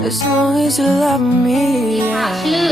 as long as you love me. ค่ะชื่อ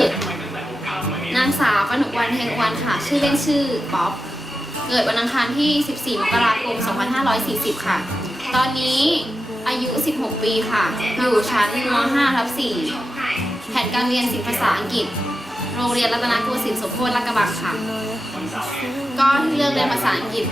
นางสาวกนกวันเฮงวันค่ะ ชื่อเล่นชื่อป๊อปเกิดวันอังคารที่ 14 มกราคม 2540 ค่ะ ตอนนี้อายุ 16 ปีค่ะ อยู่ชั้นม .5 ทับ 4 แผนการเรียนศิลปภาษาอังกฤษ โรงเรียนรัตนโกสินทร์สมโพธิลาดกระบังค่ะ ก็ที่เลือกเรียนภาษาอังกฤษ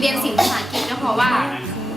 เรียนศิลปภาษาอังกฤษก็เพราะว่า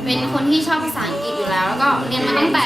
เป็นคนที่ชอบภาษาอังกฤษอยู่แล้ว แล้วก็เรียนมาตั้งแต่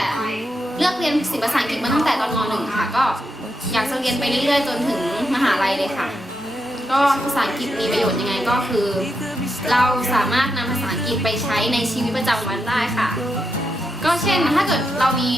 ลือกเรียนศิลปภาษาอังกฤษมาตั้งแต่ตอนม .1 ค่ะ ก็อยากจะเรียนไปเรื่อยๆ จนถึงมหาลัยเลยค่ะ ก็ภาษาอังกฤษมีประโยชน์ยังไงก็คือ เราสามารถนำภาษาอังกฤษไปใช้ในชีวิตประจำวันได้ค่ะ ก็เช่นถ้าเกิดเรามี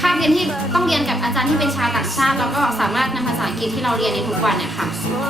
คาบเรียนที่ต้องเรียนกับอาจารย์ที่เป็นชาวต่างชาติ เราก็สามารถนำภาษาอังกฤษที่เราเรียนในทุกวันเนี่ยค่ะ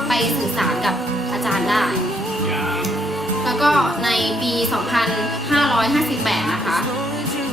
ไปสื่อสารกับอาจารย์ได้ แล้วก็ในปี 2558 นะคะ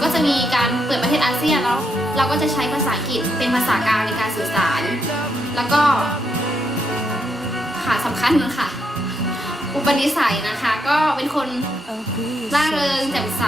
ก็จะมีการเปิดประเทศอาเซียนแล้วเราก็จะใช้ภาษาอังกฤษเป็นภาษากลางในการสื่อสาร แล้วก็ค่ะสำคัญนะคะอุปนิสัยนะคะ ก็เป็นคน I'll be ร่าเริงแจ่มใส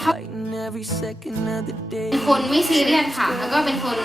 ชอบ fighting every second of the day. เป็นคนไม่ซีเรียสค่ะ แล้วก็เป็นคน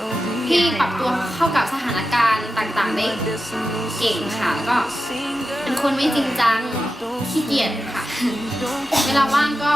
I'll be ที่ปรับตัวเข้ากับสถานการณ์ต่างๆได้เก่งค่ะ แล้วก็เป็น คนไม่จริงจัง ขี้เกียจค่ะ เวลาว่างก็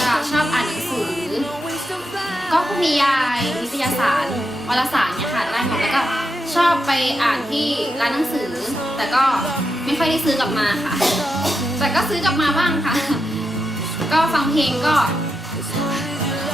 จะชอบอ่านหนังสือ ก็พวกนิยายนิตยสารวารสารเนี่ยค่ะได้หมดแล้วก็ชอบไปอ่านที่ร้านหนังสือ แต่ก็ไม่ค่อยได้ซื้อกลับมาค่ะ แต่ก็ซื้อกลับมาบ้างค่ะ ก็ฟังเพลงก็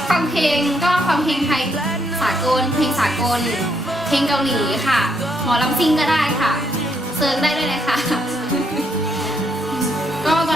ฟังเพลงก็ฟังเพลงไทยสากล เพลงสากล เพลงเกาหลีค่ะ หมอลำซิ่งก็ได้ค่ะ เซิร์ชได้ด้วยเลยค่ะ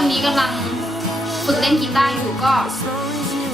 นนี้กำลังฝึกเล่นกีตาร์อยู่ก็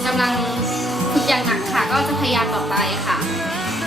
กำลังฝึกอย่างหนักค่ะ ก็จะพยายามต่อไปค่ะ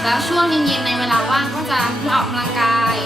แล้วช่วงเย็นๆในเวลาว่างก็จะออกกำลังกาย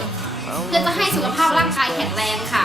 เพื่อจะให้สุขภาพร่างกายแข็งแรงค่ะ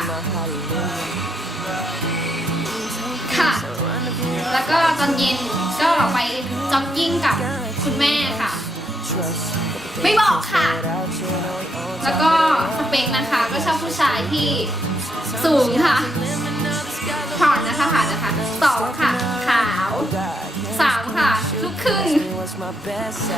ค่ะ แล้วก็ตอนเย็นก็ไปจ็อกกิ้งกับคุณแม่ค่ะ ไม่บอกค่ะ แล้วก็สเปคนะคะ ก็ชอบผู้ชายที่สูงค่ะ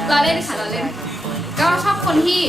เราเล่นค่ะเราเล่น ก็ชอบคนที่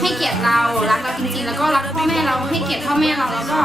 ให้เกียรติเรารักเราจริงๆ แล้วก็รักพ่อแม่เราให้เกียรติพ่อแม่เราแล้วก็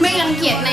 ไม่รังเกียจใน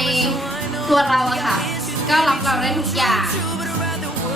ตัวเราอะค่ะ ก็รับเราได้ทุกอย่าง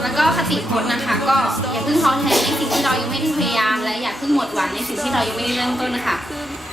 แล้วก็คติพจน์นะคะ ก็อย่าเพิ่งท้อแท้ในสิ่งที่เรายังไม่ได้พยายามและอย่าเพิ่งหมดหวังในสิ่งที่เรายังไม่ได้เริ่มต้นนะคะ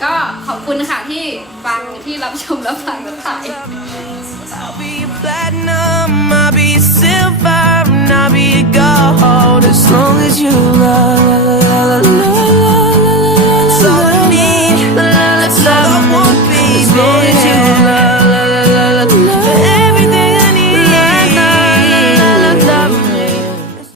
ก็ขอบคุณนะคะที่ฟังที่รับชมรับฟังรับถ่าย cause you love